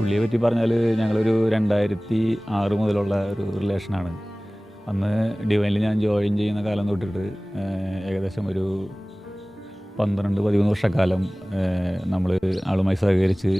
പുള്ളിയെ പറ്റി പറഞ്ഞാൽ ഞങ്ങളൊരു രണ്ടായിരത്തി ആറ് മുതലുള്ള ഒരു റിലേഷനാണ്. അന്ന് ഡിവൈനിൽ ഞാൻ ജോയിൻ ചെയ്യുന്ന കാലം തൊട്ടിട്ട് ഏകദേശം ഒരു പന്ത്രണ്ട് പതിമൂന്ന് വർഷക്കാലം നമ്മൾ ആളുമായി സഹകരിച്ച്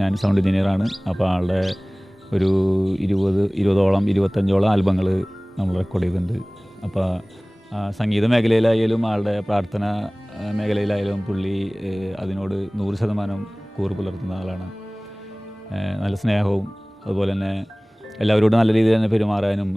ഞാൻ സൗണ്ട് എഞ്ചിനീയറാണ്. അപ്പോൾ ആളുടെ ഒരു ഇരുപത് ഇരുപതോളം ഇരുപത്തഞ്ചോളം ആൽബങ്ങൾ നമ്മൾ റെക്കോർഡ് ചെയ്തിട്ടുണ്ട്. അപ്പോൾ സംഗീത മേഖലയിലായാലും ആളുടെ പ്രാർത്ഥന മേഖലയിലായാലും പുള്ളി അതിനോട് നൂറ് ശതമാനം കൂറ് പുലർത്തുന്ന ആളാണ്. നല്ല സ്നേഹവും അതുപോലെ തന്നെ എല്ലാവരോടും നല്ല രീതിയിൽ തന്നെ പെരുമാറാനും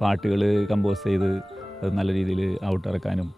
പാട്ടുകൾ കമ്പോസ് ചെയ്ത് അത് നല്ല രീതിയിൽ ഔട്ടിറക്കാനും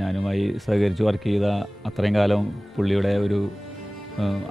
ഞാനുമായി സഹകരിച്ച് വർക്ക് ചെയ്ത അത്രയും കാലം പുള്ളിയുടെ ഒരു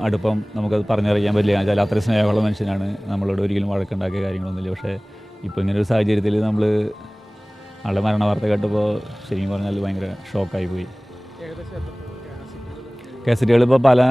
അടുപ്പം നമുക്കത് പറഞ്ഞറിയാൻ പറ്റില്ല. വെച്ചാൽ അത്രയും സ്നേഹമുള്ള മനുഷ്യനാണ്. നമ്മളോട് ഒരിക്കലും വഴക്കുണ്ടാക്കിയ കാര്യങ്ങളൊന്നുമില്ല. പക്ഷേ ഇപ്പോൾ ഇങ്ങനെ ഒരു സാഹചര്യത്തിൽ നമ്മൾ ആളുടെ മരണ വാർത്ത കേട്ടപ്പോൾ ശരിക്കും പറഞ്ഞാൽ ഭയങ്കര ഷോക്കായി പോയി. ഏകദേശം കാസറ്റുകൾ ഇപ്പോൾ പല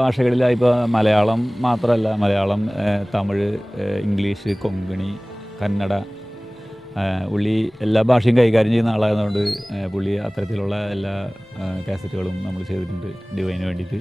ഭാഷകളിലായി ഇപ്പോൾ മലയാളം മാത്രമല്ല മലയാളം തമിഴ് ഇംഗ്ലീഷ് കൊങ്കണി കന്നഡ പുള്ളി എല്ലാ ഭാഷയും കൈകാര്യം ചെയ്യുന്ന ആളായതുകൊണ്ട് പുള്ളി അത്തരത്തിലുള്ള എല്ലാ കാസറ്റുകളും നമ്മൾ ചെയ്തിട്ടുണ്ട് ഡിവൈന് വേണ്ടിയിട്ട്.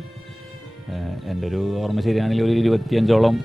എന്റെ ഒരു ഓർമ്മ ശരിയാണെങ്കിൽ ഒരു ഇരുപത്തിയഞ്ചോളം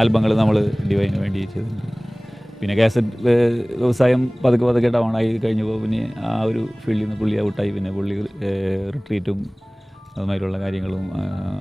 ആൽബങ്ങൾ നമ്മൾ ഡിവൈന് വേണ്ടി ചെയ്തിട്ടുണ്ട്. പിന്നെ കാസറ്റ് വ്യവസായം പതുക്കെ പതുക്കെ ഡൗൺ ആയി കഴിഞ്ഞപ്പോൾ പിന്നെ ആ ഒരു ഫീൽഡിൽ നിന്ന് പുള്ളി ഔട്ടായി പിന്നെ പുള്ളി റിട്രീറ്റും അതുമാതിരിയുള്ള കാര്യങ്ങളും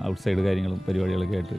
ഔട്ട്സൈഡ് കാര്യങ്ങളും പരിപാടികളൊക്കെ ആയിട്ട്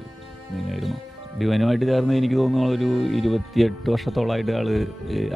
നീങ്ങായിരുന്നു ഡിവൈനുമായിട്ട് ചേർന്ന് എനിക്ക് തോന്നുന്നു ഒരു ഇരുപത്തിയെട്ട് വർഷത്തോളമായിട്ട് ആൾ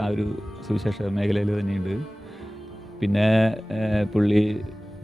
ആ ഒരു സുവിശേഷ മേഖലയിൽ തന്നെയുണ്ട്. പിന്നെ പുള്ളി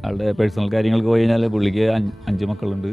ആളുടെ പേഴ്സണൽ കാര്യങ്ങൾക്ക് പോയി കഴിഞ്ഞാൽ പുള്ളിക്ക് അഞ്ച് മക്കളുണ്ട്.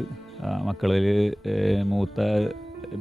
മക്കളിൽ മൂത്ത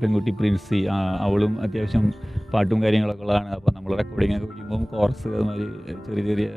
പെൺകുട്ടി പ്രിൻസി അവളും അത്യാവശ്യം പാട്ടും കാര്യങ്ങളൊക്കെ ഉള്ളതാണ് അപ്പോൾ നമ്മൾ റെക്കോർഡിങ്ങൊക്കെ വയ്ക്കുമ്പം കോറസ് അതുമാതിരി ചെറിയ ചെറിയ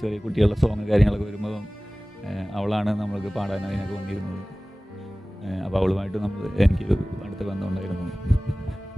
ചെറിയ കുട്ടികളുടെ സോങ് കാര്യങ്ങളൊക്കെ വരുമ്പോൾ അവളാണ് നമ്മൾക്ക് പാടാൻ അതിനൊക്കെ വന്നിരുന്നത്. അപ്പോൾ അവളുമായിട്ട് നമ്മൾ എനിക്ക് അടുത്ത ബന്ധമുണ്ടായിരുന്നു.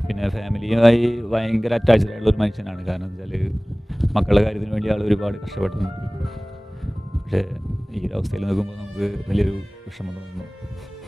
പിന്നെ ഫാമിലിയുമായി ഭയങ്കര അറ്റാച്ച്ഡ് ആയിട്ടുള്ള ഒരു മനുഷ്യനാണ്. കാരണം വെച്ചാൽ മക്കളുടെ കാര്യത്തിന് വേണ്ടി ആൾ ഒരുപാട് കഷ്ടപ്പെട്ടിട്ടുണ്ട്. പക്ഷേ ഈ അവസ്ഥയിൽ നോക്കുമ്പോൾ നമുക്ക് വലിയൊരു വിഷമം തോന്നുന്നു.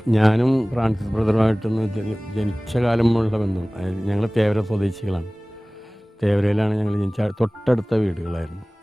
ഞാനും ഫ്രാൻസിസ് ബ്രദറുമായിട്ടൊന്ന് ജനി- ജനിച്ച കാലം മുതലുള്ള ബന്ധം. ഞങ്ങൾ തേവര സ്വദേശികളാണ്. തേവരയിലാണ് ഞങ്ങൾ ജനിച്ച തൊട്ടടുത്ത വീടുകളായിരുന്നു.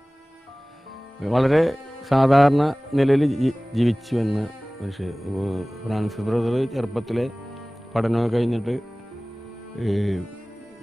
വളരെ സാധാരണ നിലയിൽ ജീവിച്ചു എന്ന് മനുഷ്യർ ഏഹ് ഫ്രാൻസിസ് ബ്രദർ ചെറുപ്പത്തിലെ പഠനമൊക്കെ കഴിഞ്ഞിട്ട്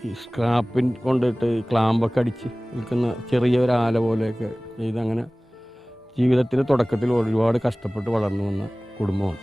ഈ സ്ക്രാപ്പിൻ കൊണ്ടിട്ട് ക്ലാമ്പൊക്കെ അടിച്ച് വിൽക്കുന്ന ചെറിയ ആല പോലെയൊക്കെ ചെയ്ത് അങ്ങനെ ജീവിതത്തിന്റെ തുടക്കത്തിൽ ഒരുപാട് കഷ്ടപ്പെട്ട് വളർന്നു വന്ന കുടുംബമാണ്.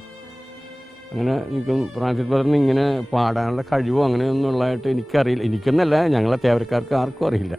അങ്ങനെ എനിക്ക് ഫ്രാൻസിസ് ബ്രദറിന് ഇങ്ങനെ പാടാനുള്ള കഴിവോ അങ്ങനെയൊന്നും ഉള്ളതായിട്ട് എനിക്കറിയില്ല. എനിക്കെന്നല്ല ഞങ്ങളെ തേവരക്കാർക്ക് ആർക്കും അറിയില്ല.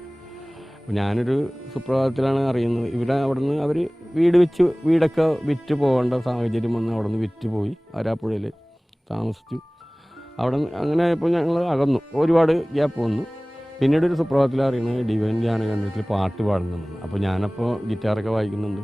ഞാനൊരു സുപ്രഭാതത്തിലാണ് അറിയുന്നത്. ഇവിടെ അവിടെ നിന്ന് അവർ വീട് വെച്ച് വീടൊക്കെ വിറ്റ് പോകേണ്ട സാഹചര്യം വന്ന് അവിടെ നിന്ന് വിറ്റ് പോയി ആരാപ്പുഴയിൽ താമസിച്ചു. അവിടെ നിന്ന് അങ്ങനെ ഇപ്പോൾ ഞങ്ങൾ അകന്നു. ഒരുപാട് ഗ്യാപ്പ് വന്നു. പിന്നീട് ഒരു സുപ്രഭാതത്തിൽ അറിയുന്നത് ഡിവൈൻ ധ്യാന കേന്ദ്രത്തിൽ പാട്ട് പാടുന്നുണ്ട് അപ്പോൾ ഞാനപ്പോൾ ഗിറ്റാറൊക്കെ വായിക്കുന്നുണ്ട്.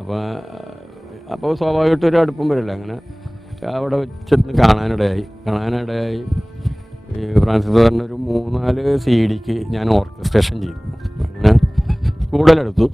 അപ്പോൾ അപ്പോൾ സ്വാഭാവികമായിട്ട് ഒരു അടുപ്പം വരില്ല. അങ്ങനെ അവിടെ വെച്ചിട്ട് കാണാനിടയായി. കാണാനിടയായി. ഫ്രാൻസിസ് പറഞ്ഞൊരു മൂന്നാൽ സി ഡിക്ക് ഞാൻ ഓർക്കസ്ട്രേഷൻ ചെയ്തു. കൂടുതലെടുത്തു.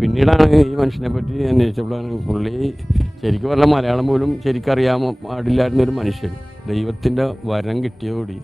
പിന്നീടാണ് ഈ മനുഷ്യനെ പറ്റി അന്വേഷിച്ചപ്പോഴാണ് പുള്ളി ശരിക്കും പറഞ്ഞാൽ മലയാളം പോലും ശരിക്കറിയാൻ പാടില്ലായിരുന്ന ഒരു മനുഷ്യൻ. ദൈവത്തിന്റെ വരം കിട്ടിയതോടി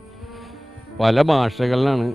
പല ഭാഷകളിലാണ്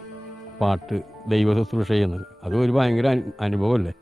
പാട്ട് ദൈവ ശുശ്രൂഷ ചെയ്യുന്നത്. അത് ഒരു ഭയങ്കര അനു- അനുഭവമല്ലേ?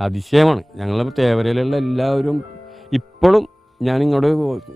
അതിശയമാണ്. ഞങ്ങൾ തേവരയിലുള്ള എല്ലാവരും ഇപ്പോഴും ഞാൻ ഇങ്ങോട്ട്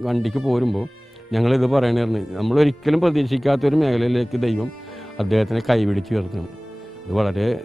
വണ്ടിക്ക് പോരുമ്പോൾ ഞങ്ങളിത് പറയണായിരുന്നു. നമ്മളൊരിക്കലും പ്രതീക്ഷിക്കാത്തൊരു മേഖലയിലേക്ക് ദൈവം അദ്ദേഹത്തിനെ കൈപിടിച്ച് ഉയർത്തുന്നു അത് വളരെ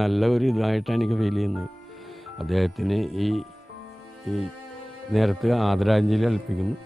നല്ല ഒരു ഇതായിട്ടാണ് എനിക്ക് ഫീൽ ചെയ്യുന്നത്. അദ്ദേഹത്തിന് ഈ ഈ നേരത്തെ ആദരാഞ്ജലി അർപ്പിക്കുന്നു.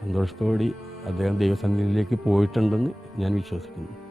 സന്തോഷത്തോടെ അദ്ദേഹം ദൈവസന്നിധിയിലേക്ക് പോയിട്ടുണ്ടെന്ന് ഞാൻ വിശ്വസിക്കുന്നു.